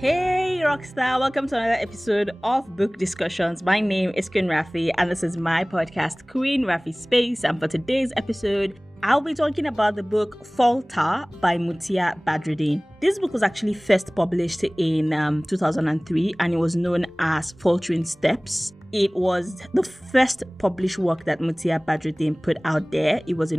Hey, Rockstar! Welcome to another episode of Book Discussions. My name is Queen Raffy, and this is my podcast, Queen Raffy Space. And for today's episode, I'll be talking about the book Falter by Muti'ah Badrudeen. This book was actually first published in um, 2003 and it was known as Faltering Steps. It was the first published work that Muti'ah Badrudeen put out there. It was a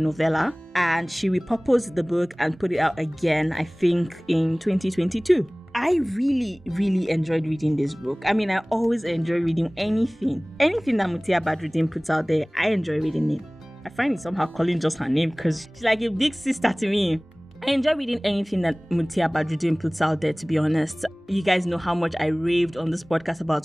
novella and she repurposed the book and put it out again, I think, in 2022. I really, really enjoyed reading this book. I mean, I always enjoy reading anything. Anything that Muti'ah Badrudeen puts out there, I enjoy reading it. I find it somehow calling just her name because she's like a big sister to me. I enjoy reading anything that Muti'ah Badrudeen puts out there, to be honest. You guys know how much I raved on this podcast about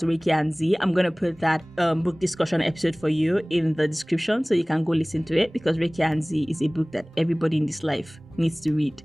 Rekiya and Z. I'm going to put that um, book discussion episode for you in the description so you can go listen to it because Rekiya and Z is a book that everybody in this life needs to read.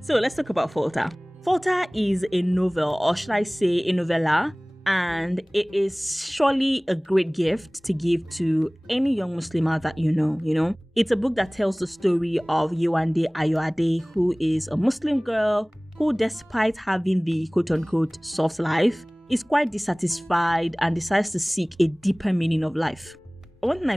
So let's talk about Falter. Falter is a novel, or should I say a novella, and it is surely a great gift to give to any young Muslimah that you know. You know, it's a book that tells the story of Yewande Ayoade, who is a Muslim girl who, despite having the quote unquote soft life, is quite dissatisfied and decides to seek a deeper meaning of life. One thing I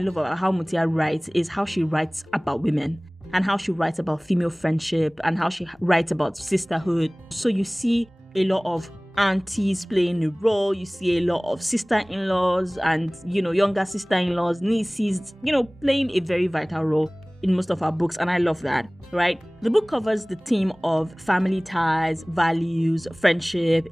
love about how Muti'ah writes is how she writes about women and how she writes about female friendship and how she writes about sisterhood. So you see a lot of aunties playing a role. You see a lot of sister-in-laws and you know younger sister-in-laws, nieces, you know, playing a very vital role in most of our books, and I love that. Right? The book covers the theme of family ties, values, friendship,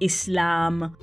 Islam,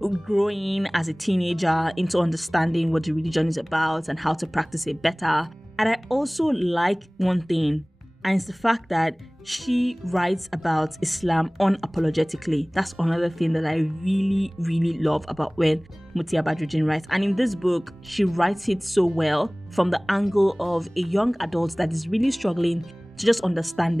growing as a teenager into understanding what the religion is about and how to practice it better. And I also like one thing and it's the fact that she writes about Islam unapologetically. That's another thing that I really, really love about when Muti'ah Badrudeen writes. And in this book, she writes it so well from the angle of a young adult that is really struggling to just understand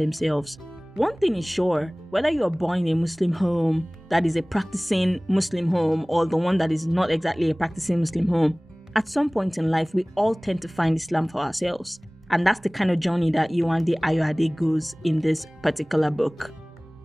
themselves. One thing is sure, whether you are born in a Muslim home that is a practicing Muslim home or the one that is not exactly a practicing Muslim home, at some point in life, we all tend to find Islam for ourselves. And that's the kind of journey that Yewande Ayoade goes in this particular book.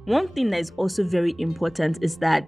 One thing that is also very important is that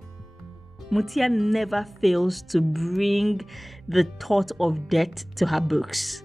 Muti'ah never fails to bring the thought of death to her books.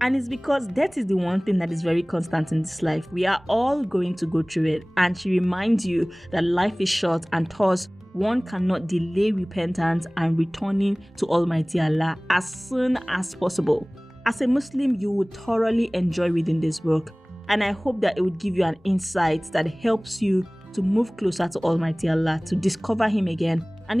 And it's because death is the one thing that is very constant in this life. We are all going to go through it. And she reminds you that life is short and thus one cannot delay repentance and returning to Almighty Allah as soon as possible. As a Muslim, you would thoroughly enjoy reading this book, and I hope that it would give you an insight that helps you to move closer to Almighty Allah, to discover Him again, and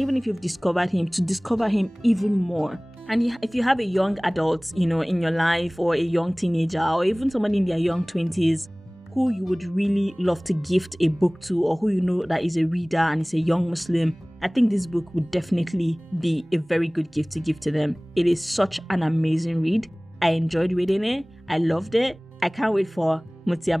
even if you've discovered Him, to discover Him even more. And if you have a young adult, you know, in your life, or a young teenager, or even somebody in their young 20s who you would really love to gift a book to, or who you know that is a reader and is a young Muslim, I think this book would definitely be a very good gift to give to them. It is such an amazing read. I enjoyed reading it. I loved it. I can't wait for Muti'ah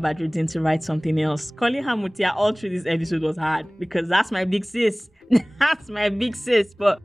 Badrudeen to write something else. Calling her Muti'ah all through this episode was hard because that's my big sis. that's my big sis, but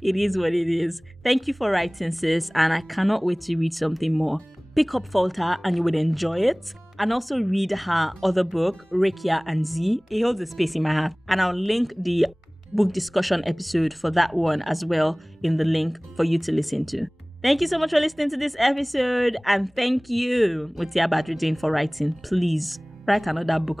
it is what it is. Thank you for writing, sis, and I cannot wait to read something more. Pick up Falter and you would enjoy it. And also read her other book, Rekiya and Z. It holds a space in my heart. And I'll link the book discussion episode for that one as well in the link for you to listen to. Thank you so much for listening to this episode, and thank you, Muti'ah Badrudeen, for writing. Please write another book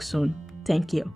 soon. Thank you.